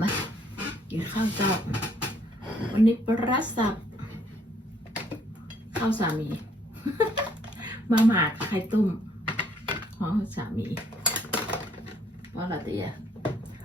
มากินข้าวเจ้า วันนี้ปลาร้าสับข้าวสามี มาหมาดไข่ตุ้มของสามีว่าละเตีย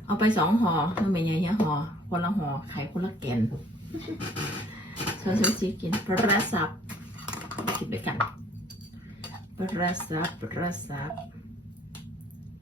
เอาไปสองห่อมันไม่ใหญ่ห่อคนละห่อไข่คนละแกนเธอฉันซีกินปลาร้าสับกินด้วยกันปลาร้าสับปลาร้าสับ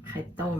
ไข่ต้ม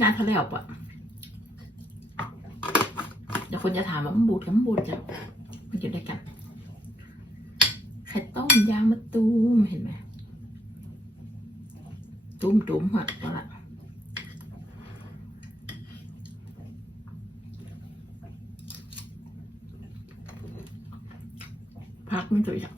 งานเขาแล้วปะเดี๋ยวคนจะถามว่ามันบูดกับมันบูดจะมันอยู่ด้วยกันไข่ต้มยางมะตูมเห็นไหมตุ้มตุ้มๆอะก็ละพักไม่ถูกอะ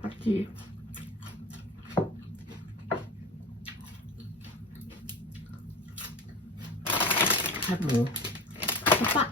พักที ผัดหมูกระปะ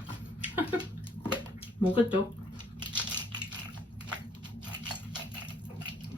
หมูกระจก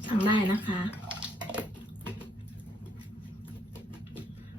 สั่งได้นะคะ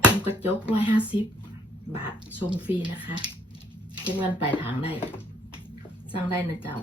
หมูกระจกร้อยห้าสิบบาทส่งฟรีนะคะเก็บเงินปลายทางได้ สั่งได้นะเจ้า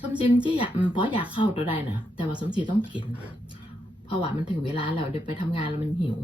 สมศรีมจี้อยากอืมเพราะอยากเข้าตัวได้นะแต่ว่าสมศรีต้องกินเพราะว่ามันถึงเวลาแล้วเดี๋ยวไปทำงานแล้วมันหิว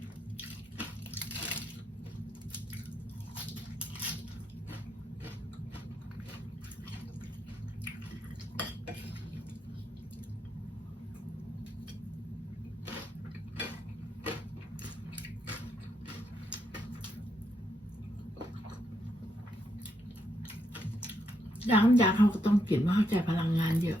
ยาน้ำยาเขาก็ต้องกินว่าเขาใจพลังงานเยอะ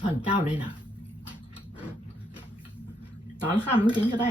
ถอนเจ้าเลยนะตอนค่ำมันกินก็ได้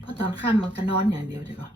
เพราะตอนค่ำมันก็นอนอย่างเดียวแต่ก็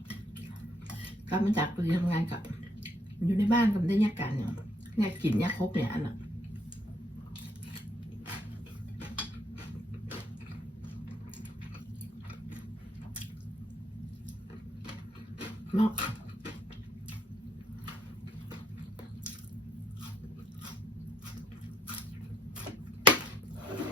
กลับมาจากไปทำงานกับ อยู่ในบ้านกับได้ยากกันอย่างเนี่ยกินยาครบเนี่ยอันน่ะ เนาะ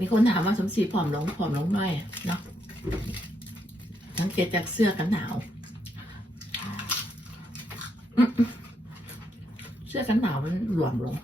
มีคนถามว่าสมศรีผอมลงผอมลงหน่อยเนาะสังเกตจากเสื้อกันหนาวอืมเสื้อกันหนาวมันหลวมลง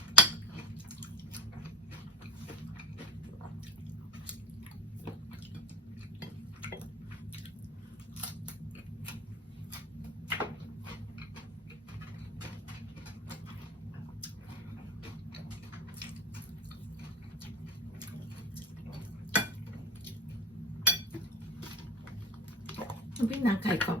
น้ำพริกนางไก่กรอบ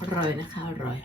อร่อยนะคะอร่อย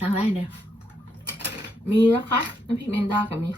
สั่งได้เนี่ยมีนะคะน้ำพริกแมงดากับมี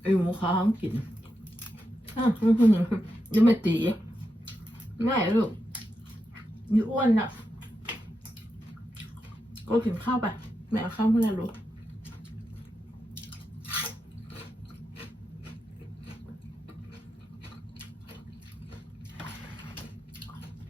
ไอ้หมูค้างกินอะยังไม่ตีไม่ลูกนี่อ้วนนะก็กินข้าวไปแม่เอาข้าวเพื่อนลูก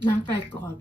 นั่งไก่กรอบ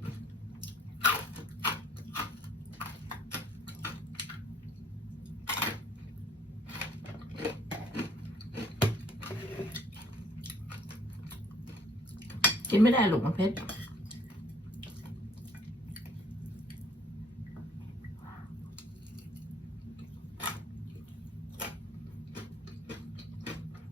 กินไม่ได้หรอกมันเพช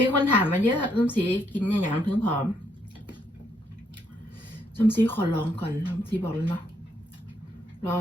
มีคนถามมาเยอะส้มสีกินอย่างถึงผอมส้มสีขอลองก่อนส้มสีบอกแล้วเนาะรอ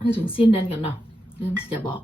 ให้ถึงสิ้นเดือนกันเนาะส้มสีจะบอก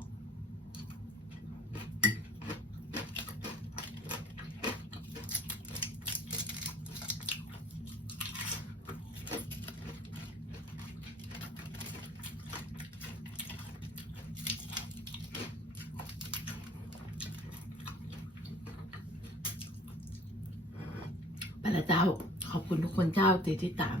แต่ละเจ้า ขอบคุณทุกคนเจ้าติดที่ตาม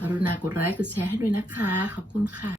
กรุณากดไลค์กดแชร์ให้ด้วยนะคะ ขอบคุณค่ะ